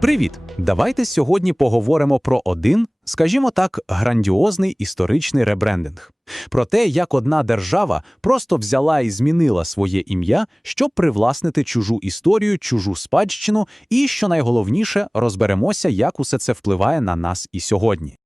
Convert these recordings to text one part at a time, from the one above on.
Привіт! Давайте сьогодні поговоримо про один, скажімо так, грандіозний історичний ребрендинг. Про те, як одна держава просто взяла і змінила своє ім'я, щоб привласнити чужу історію, чужу спадщину, і, що найголовніше, розберемося, як усе це впливає на нас і сьогодні.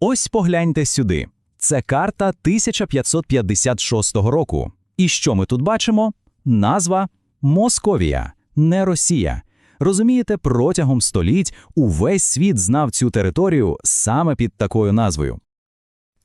Ось погляньте сюди. Це карта 1556 року. І що ми тут бачимо? Назва Московія, не Росія. Розумієте, протягом століть увесь світ знав цю територію саме під такою назвою.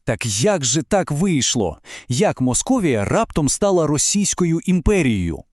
Так як же так вийшло? Як Московія раптом стала Російською імперією?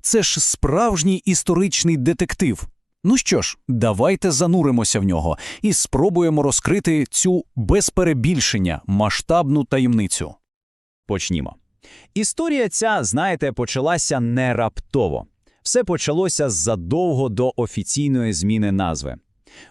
Це ж справжній історичний детектив. Ну що ж, давайте зануримося в нього і спробуємо розкрити цю без перебільшення масштабну таємницю. Почнімо. Історія ця, знаєте, почалася не раптово. Все почалося задовго до офіційної зміни назви.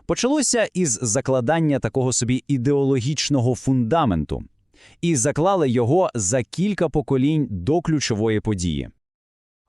Почалося із закладання такого собі ідеологічного фундаменту, і заклали його за кілька поколінь до ключової події.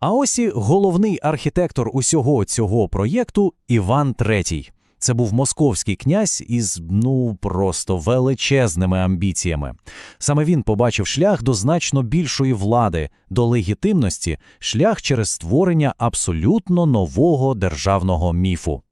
А ось і головний архітектор усього цього проєкту Іван III. Це був московський князь із ну просто величезними амбіціями. Саме він побачив шлях до значно більшої влади, до легітимності, шлях через створення абсолютно нового державного міфу.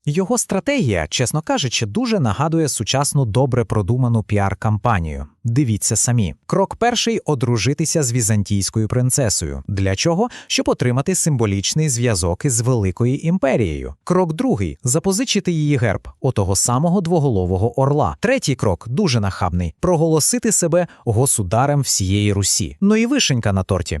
Його стратегія, чесно кажучи, дуже нагадує сучасну добре продуману піар-кампанію. Дивіться самі. Крок перший одружитися з візантійською принцесою. Для чого? Щоб отримати символічний зв'язок із великою імперією. Крок другий запозичити її герб, отого самого двоголового орла. Третій крок дуже нахабний проголосити себе государем всієї Русі. Ну і вишенька на торті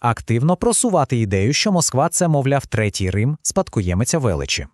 активно просувати ідею, що Москва це, мовляв, третій Рим, спадкоємиця величі.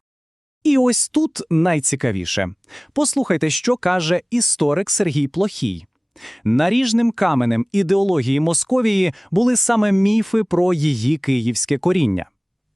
І ось тут найцікавіше. Послухайте, що каже історик Сергій Плохій. Наріжним каменем ідеології Московії були саме міфи про її київське коріння.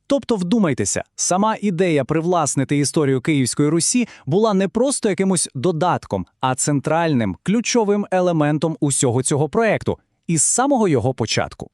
Тобто, вдумайтеся, сама ідея привласнити історію Київської Русі була не просто якимось додатком, а центральним ключовим елементом усього цього проекту із самого його початку.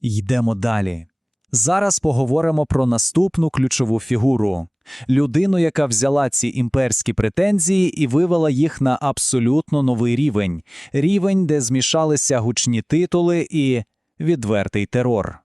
Йдемо далі. Зараз поговоримо про наступну ключову фігуру людину, яка взяла ці імперські претензії і вивела їх на абсолютно новий рівень рівень, де змішалися гучні титули і відвертий терор.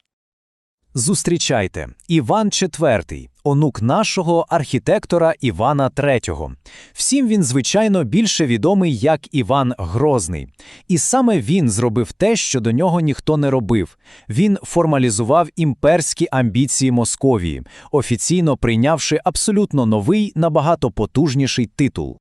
Зустрічайте Іван IV, онук нашого архітектора Івана III. Всім він, звичайно, більше відомий як Іван Грозний. І саме він зробив те, що до нього ніхто не робив. Він формалізував імперські амбіції Московії, офіційно прийнявши абсолютно новий, набагато потужніший титул.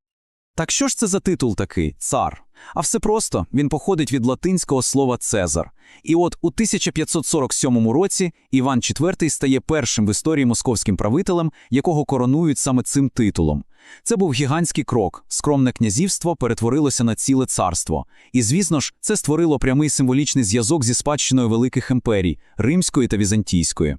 Так що ж це за титул такий цар? А все просто він походить від латинського слова Цезар. І от у 1547 році Іван IV стає першим в історії московським правителем, якого коронують саме цим титулом. Це був гігантський крок. Скромне князівство перетворилося на ціле царство. І, звісно ж, це створило прямий символічний зв'язок зі спадщиною великих імперій римської та візантійської.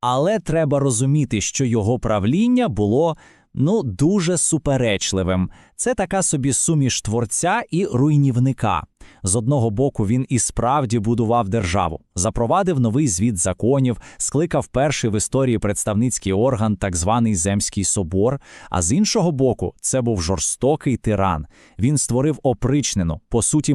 Але треба розуміти, що його правління було ну дуже суперечливим. Це така собі суміш творця і руйнівника. З одного боку, він і справді будував державу, запровадив новий звіт законів, скликав перший в історії представницький орган, так званий Земський собор. А з іншого боку, це був жорстокий тиран. Він створив опричнену, по суті,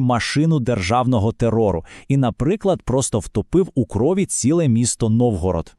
машину державного терору і, наприклад, просто втопив у крові ціле місто Новгород.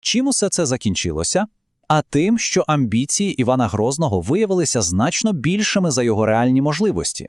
Чим усе це закінчилося? А тим, що амбіції Івана Грозного виявилися значно більшими за його реальні можливості.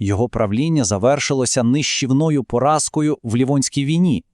Його правління завершилося нищівною поразкою в Лівонській війні,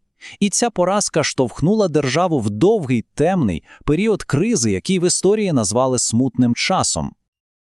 і ця поразка штовхнула державу в довгий темний період кризи, який в історії назвали смутним часом.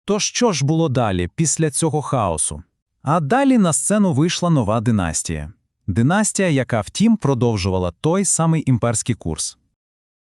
То що ж було далі, після цього хаосу? А далі на сцену вийшла нова династія. Династія, яка, втім, продовжувала той самий імперський курс.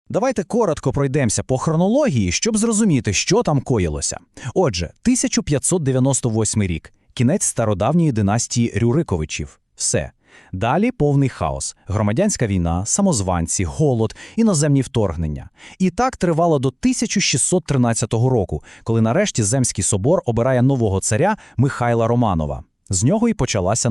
Давайте коротко пройдемося по хронології, щоб зрозуміти, що там коїлося. Отже, 1598 рік, кінець стародавньої династії Рюриковичів. Все. Далі повний хаос, громадянська війна, самозванці, голод, іноземні вторгнення. І так тривало до 1613 року, коли нарешті Земський собор обирає нового царя Михайла Романова. З нього і почалася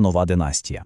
нова династія.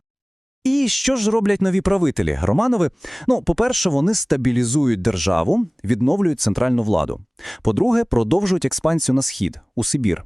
І що ж роблять нові правителі? Романови? Ну, по-перше, вони стабілізують державу, відновлюють центральну владу. По-друге, продовжують експансію на схід, у Сибір.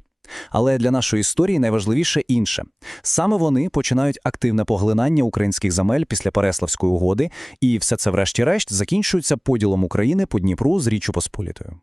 Але для нашої історії найважливіше інше. Саме вони починають активне поглинання українських земель після Переславської угоди, і все це, врешті-решт, закінчується поділом України по Дніпру з Річчю Посполітою.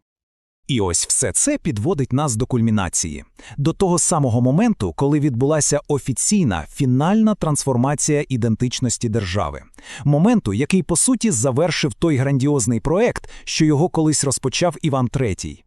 І ось все це підводить нас до кульмінації, до того самого моменту, коли відбулася офіційна фінальна трансформація ідентичності держави. Моменту, який по суті завершив той грандіозний проект, що його колись розпочав Іван III.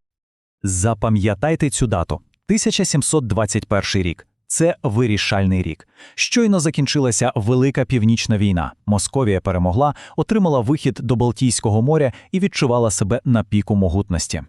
Запам'ятайте цю дату. 1721 рік. Це вирішальний рік. Щойно закінчилася Велика Північна війна. Московія перемогла, отримала вихід до Балтійського моря і відчувала себе на піку могутності.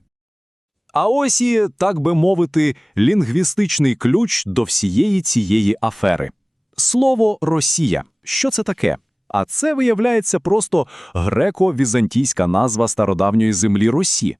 А ось і, так би мовити, лінгвістичний ключ до всієї цієї афери. Слово Росія. Що це таке? А це, виявляється, просто греко-візантійська назва стародавньої землі Росі.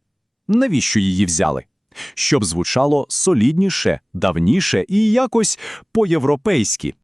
Навіщо її взяли? Щоб звучало солідніше, давніше і якось по-європейськи.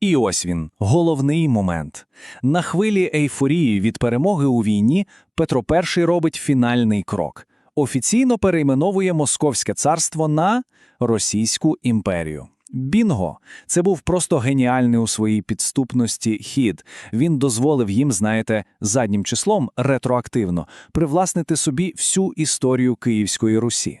І ось він, головний момент. На хвилі ейфорії від перемоги у війні Петро І робить фінальний крок. Офіційно перейменовує Московське царство на Російську імперію. Бінго! Це був просто геніальний у своїй підступності хід. Він дозволив їм, знаєте, заднім числом ретроактивно привласнити собі всю історію Київської Русі.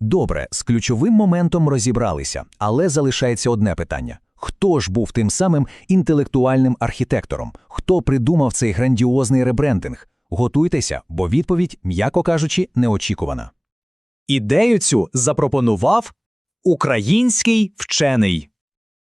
Добре, з ключовим моментом розібралися, але залишається одне питання. Хто ж був тим самим інтелектуальним архітектором? Хто придумав цей грандіозний ребрендинг? Готуйтеся, бо відповідь, м'яко кажучи, неочікувана. Ідею цю запропонував український вчений.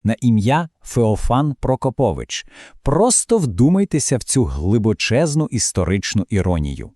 на ім'я Феофан Прокопович. Просто вдумайтеся в цю глибочезну історичну іронію.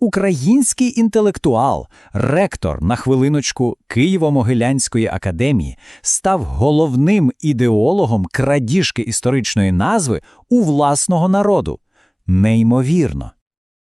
Український інтелектуал, ректор на хвилиночку Києво-Могилянської академії, став головним ідеологом крадіжки історичної назви у власного народу. Неймовірно.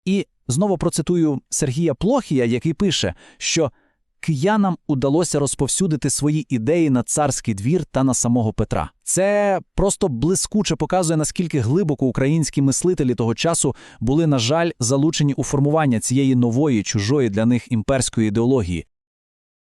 І знову процитую Сергія Плохія, який пише, що киянам удалося розповсюдити свої ідеї на царський двір та на самого Петра. Це просто блискуче показує, наскільки глибоко українські мислителі того часу були, на жаль, залучені у формування цієї нової, чужої для них імперської ідеології.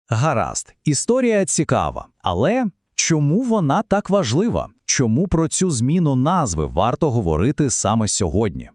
Гаразд, історія цікава, але чому вона так важлива? Чому про цю зміну назви варто говорити саме сьогодні?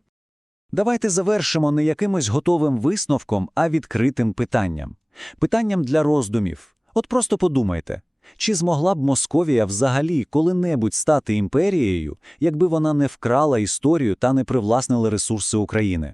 Давайте завершимо не якимось готовим висновком, а відкритим питанням. Питанням для роздумів. От просто подумайте, чи змогла б Московія взагалі коли-небудь стати імперією, якби вона не вкрала історію та не привласнила ресурси України?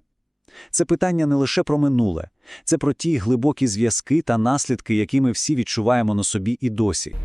Це питання не лише про минуле, це про ті глибокі зв'язки та наслідки, які ми всі відчуваємо на собі і досі.